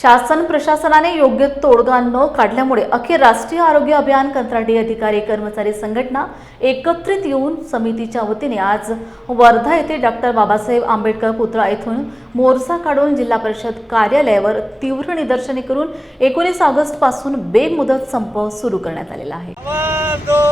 शासन प्रशासनाने योग्य तोडगा न काढल्यामुळे अखेर राष्ट्रीय आरोग्य अभियान कंत्राटी अधिकारी कर्मचारी संघटना एकत्रित येऊन समितीच्या वतीने आज वर्धा येथे डॉक्टर बाबासाहेब आंबेडकर पुतळा येथून मोर्चा काढून जिल्हा परिषद कार्यालयावर तीव्र निदर्शने करून एकोणीस ऑगस्टपासून बेमुदत संप सुरू करण्यात आलेला आहे. आवाज दो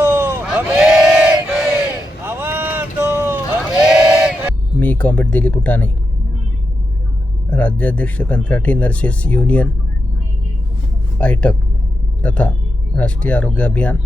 हमें आवाज दो। मी कॉम्रेड दिलीप उटाणे. राज्याध्यक्ष कंत्राटी नर्सेस युनियन आयटक तथा राष्ट्रीय आरोग्य अभियान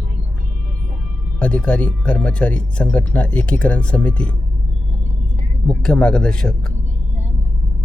अधिकारी कर्मचारी संघटना एकीकरण समिती मुख्य मार्गदर्शक.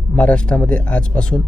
महाराष्ट्रामध्ये आजपासून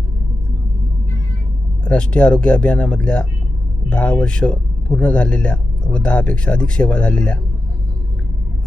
राष्ट्रीय आरोग्य अभियानामधल्या दहा वर्ष पूर्ण झालेल्या व दहापेक्षा अधिक सेवा झालेल्या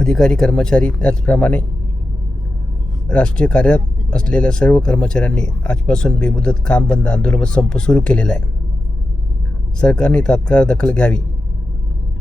अधिकारी कर्मचारी त्याचप्रमाणे राष्ट्रीय कार्यात असलेल्या सर्व कर्मचाऱ्यांनी आजपासून बेमुदत काम बंद आंदोलन संप सुरू केलेला आहे. सरकारने तात्काळ दखल घ्यावी.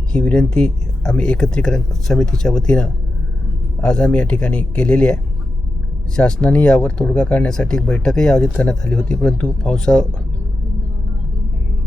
ही विनंती आम्ही एकत्रीकरण समितीच्या वतीनं आज आम्ही या ठिकाणी केलेली आहे. शासनाने यावर तोडगा काढण्यासाठी बैठकही आयोजित करण्यात आली होती परंतु पावसा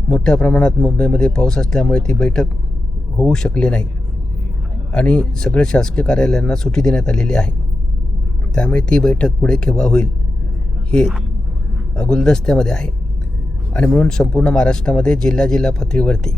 मोठ्या प्रमाणात मुंबईमध्ये पाऊस असल्यामुळे ती बैठक होऊ शकली नाही आणि सगळ्या शासकीय कार्यालयांना सुट्टी देण्यात आलेली आहे. त्यामुळे ती बैठक पुढे केव्हा होईल हे गुलदस्त्यामध्ये आहे. आणि म्हणून संपूर्ण महाराष्ट्रामध्ये जिल्हा जिल्हा पातळीवरती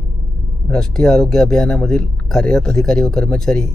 राष्ट्रीय आरोग्य अभियानामधील कार्यरत अधिकारी व कर्मचारी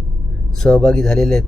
सहभागी झालेले आहेत.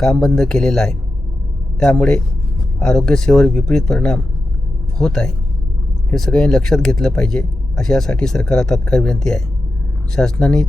काम बंद केलेलं आहे. त्यामुळे आरोग्यसेवेवर विपरीत परिणाम होत आहे. हे सगळ्यांनी लक्षात घेतलं पाहिजे. अशासाठी सरकारला तात्काळ विनंती आहे. शासनाने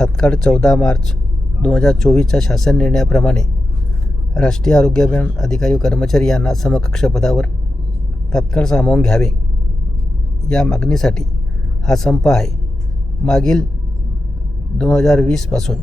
तात्काळ चौदा मार्च दोन हजार चोवीसच्या शासन निर्णयाप्रमाणे राष्ट्रीय आरोग्य अभियान अधिकारी व कर्मचारी यांना समकक्ष पदावर तात्काळ सामावून घ्यावे. या मागणीसाठी हा संप आहे. मागील दोन हजार वीसपासून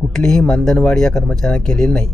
कुठलीही मानधनवाढ या कर्मचाऱ्यांना केलेली नाही.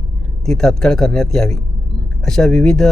ती तात्काळ करण्यात यावी. अशा विविध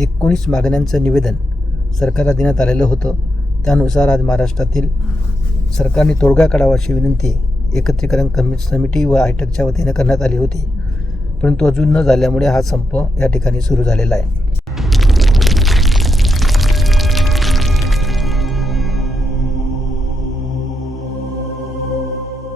एकोणीस मागण्यांचं निवेदन सरकारला देण्यात आलेलं होतं. त्यानुसार आज महाराष्ट्रातील सरकारने तोडगा काढावा अशी विनंती एकत्रीकरण कमी समिती व आयटकच्या वतीनं करण्यात आली होती. परंतु अजून न झाल्यामुळे हा संप या ठिकाणी सुरू झालेला आहे.